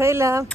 Selam.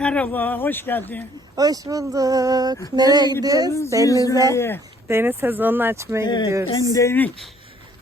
Merhaba, hoş geldin. Hoş bulduk. Nereye gidiyoruz? Denize. Yüzmeye. Deniz sezonunu açmaya Evet, gidiyoruz. endemik.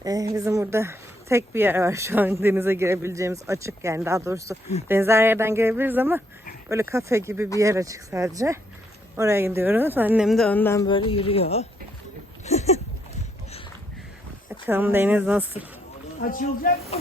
Ee, bizim burada tek bir yer var şu an denize girebileceğimiz açık yani daha doğrusu denize her yerden girebiliriz ama böyle kafe gibi bir yer açık sadece. Oraya gidiyoruz. Annem de önden böyle yürüyor. Bakalım deniz nasıl? Açılacak mı?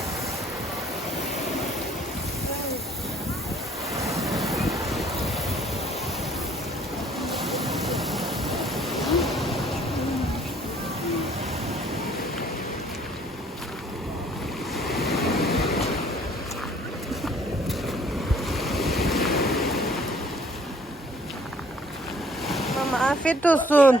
Afiyet olsun.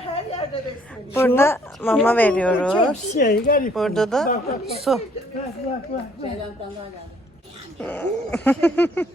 Burada mama veriyoruz. Şey, garip. Burada da Bak, bak, bak. su. Bak.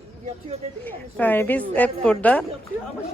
Böyle biz hep burada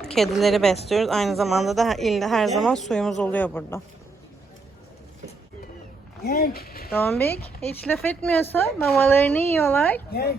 kedileri besliyoruz. Aynı zamanda da ille her zaman suyumuz oluyor burada. Gel, Dombik hiç laf etmiyorsa mamalarını yiyorlar. gel,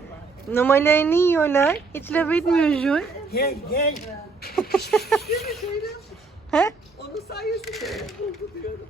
Numaralarını yiyorlar. Hiç laf etmiyorsun. gel, gel.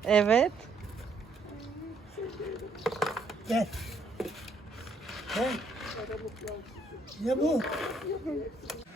Evet. Gel. Gel. Ne bu?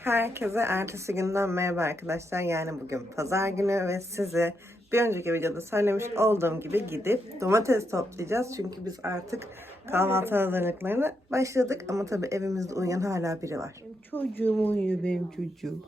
Herkese ertesi günden merhaba arkadaşlar. Yani bugün pazar günü ve size bir önceki videoda söylemiş olduğum gibi gidip domates toplayacağız. Çünkü biz artık kahvaltı hazırlıklarına başladık. Ama tabii evimizde uyuyan hala biri var. Çocuğum uyuyor benim çocuğum.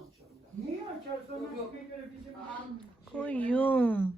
Koyun.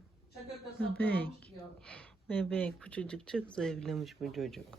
Bebek. Bebek bu çocuk çok zayıflamış bu çocuk.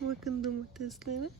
Bakın domateslere.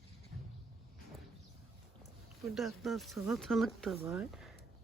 Burada hatta salatalık da var.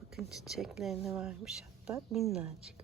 Bakın çiçeklerine varmış hatta minnacık.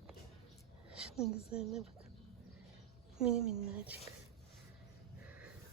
Şunun güzelliğine bakın. Mini minnacık.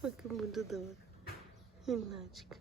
Bakın burada da var. Minnacık.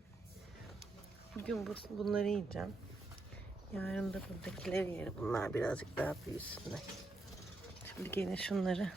Bugün bu, bunları yiyeceğim. Yarın da buradakileri yerim. Bunlar birazcık daha büyüsünler. Şimdi gene şunları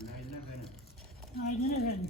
Günaydın efendim. Günaydın efendim.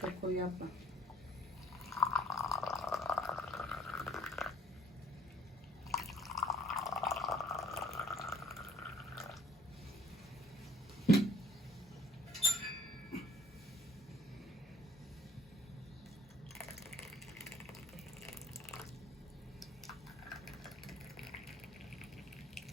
Çok koyu yapma.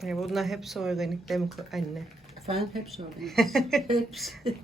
Yani bunlar hepsi organik değil mi anne? Efendim hepsi orada. hepsi.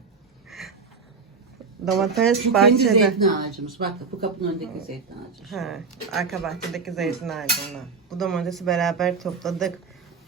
Domates Bu kendi bahçede. zeytin ağacımız. Bak bu kapının önündeki zeytin ağacı. Ha, arka bahçedeki zeytin ağacından. Bu domatesi beraber topladık.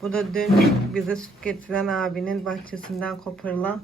Bu da dün bize süt getiren abinin bahçesinden koparılan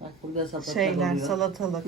Bak burada salatalık şeyler, oluyor. salatalık.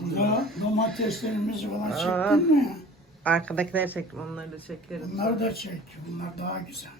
Burada domateslerimiz falan Aa. çektin mi? Arkadakileri çektim, onları da çekerim. Bunlar da çek. Bunlar daha güzel.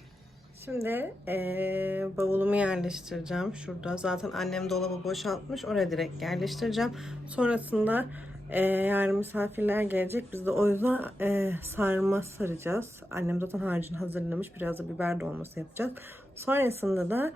Şimdi eee, bavulumu yerleştireceğim şurada. Zaten annem dolabı boşaltmış. Oraya direkt yerleştireceğim. Sonrasında eee, yarın misafirler gelecek. Biz de o yüzden eee, sarma saracağız. Annem zaten harcını hazırlamış. Biraz da biber dolması yapacağız. Sonrasında da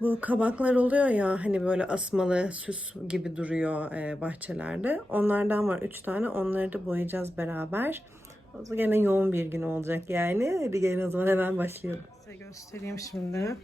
bu kabaklar oluyor ya hani böyle asmalı süs gibi duruyor eee, bahçelerde. Onlardan var 3 tane. Onları da boyayacağız beraber. O zaman gene yoğun bir gün olacak yani. Hadi gelin o zaman hemen başlayalım. Göstereyim şimdi.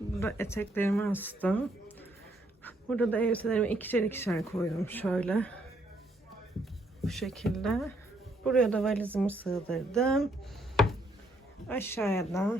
Burada eteklerimi astım. Burada da elbiselerimi ikişer ikişer koydum şöyle. Bu şekilde. Buraya da valizimi sığdırdım. Aşağıya da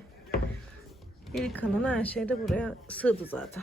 geri kalan her şey de buraya sığdı zaten.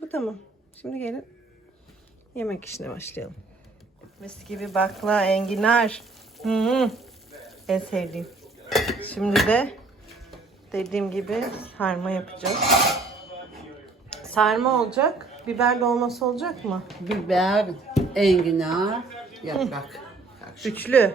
Bu tamam. Şimdi gelin yemek işine başlayalım. Mis gibi bakla, enginar. Hı En sevdiğim. Şimdi de dediğim gibi sarma yapacağız. Sarma olacak. Biber dolması olacak mı? Biber, enginar, yaprak. Üçlü.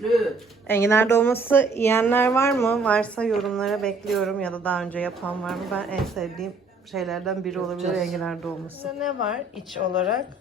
Üçlü. Enginar dolması yiyenler var mı? Varsa yorumlara bekliyorum ya da daha önce yapan var mı? Ben en sevdiğim şeylerden biri olabilir Yapacağız. enginar dolması. Ne var iç olarak?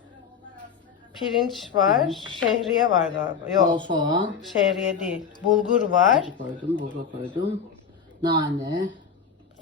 Pirinç var, şehriye var galiba. Bol Yok, soğan. şehriye değil. Bulgur var. Koydum, bulgur koydum. Nane.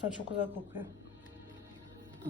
Sen çok güzel kokuyor.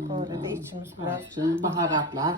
Orada da içimiz Biraz baharatlar.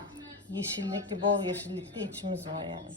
yeşillikli, bol yeşillikli içimiz var yani.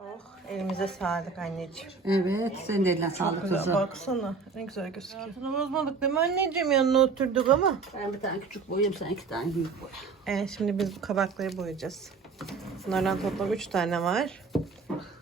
Oh, elimize sağlık anneciğim. Evet, senin de eline sağlık Güzel, kızım. baksana. Ne güzel gözüküyor. Hayatını bozmadık değil mi anneciğim? Yanına oturduk ama. Ben bir tane küçük boyayayım, sen iki tane büyük boya. Evet şimdi biz bu kabakları boyayacağız. Bunlardan toplam 3 tane var.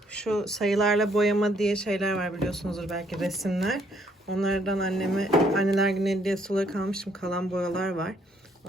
Şu sayılarla boyama diye şeyler var biliyorsunuzdur belki resimler. Onlardan anneme anneler günü hediyesi olarak almıştım. Kalan boyalar var.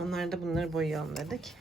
Onlar da bunları boyayalım dedik.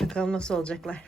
Bakalım nasıl olacaklar.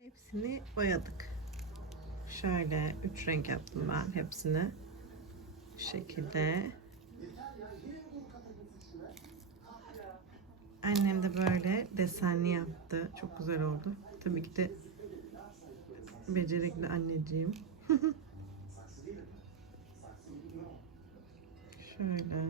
Hepsini boyadık. Şöyle üç renk yaptım ben hepsini. Bu şekilde. Annem de böyle desenli yaptı. Çok güzel oldu. Tabii ki de becerikli anneciğim. Şöyle.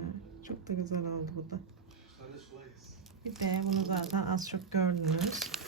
Çok da güzel oldu bu da. Bir de bunu zaten az çok gördünüz.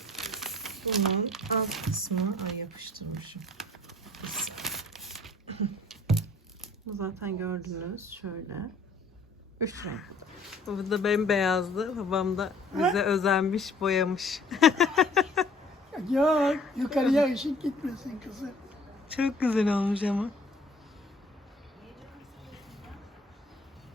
Bunun alt kısmı ay yapıştırmışım. Bu zaten gördünüz şöyle. Üç renk. Bu da bembeyazdı. Babam da bize özenmiş, boyamış. Ya yukarıya ışık gitmesin kızım. Çok güzel olmuş ama.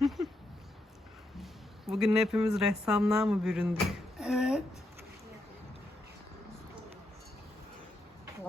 Bugün hepimiz ressamlığa mı büründük? Evet.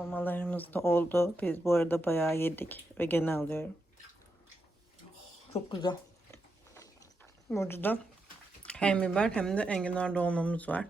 Dolmalarımız da oldu. Biz bu arada bayağı yedik ve gene alıyorum. Çok güzel. Burada da hem biber hem de enginar dolmamız var.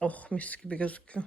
Oh mis gibi gözüküyor.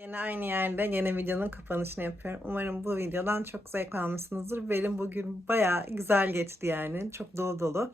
Yine aynı yerde yine videonun kapanışını yapıyorum. Umarım bu videodan çok zevk almışsınızdır. Benim bugün baya güzel geçti yani. Çok dolu dolu.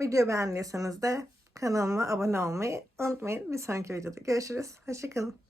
Video beğendiyseniz de kanalıma abone olmayı unutmayın. Bir sonraki videoda görüşürüz. Hoşçakalın.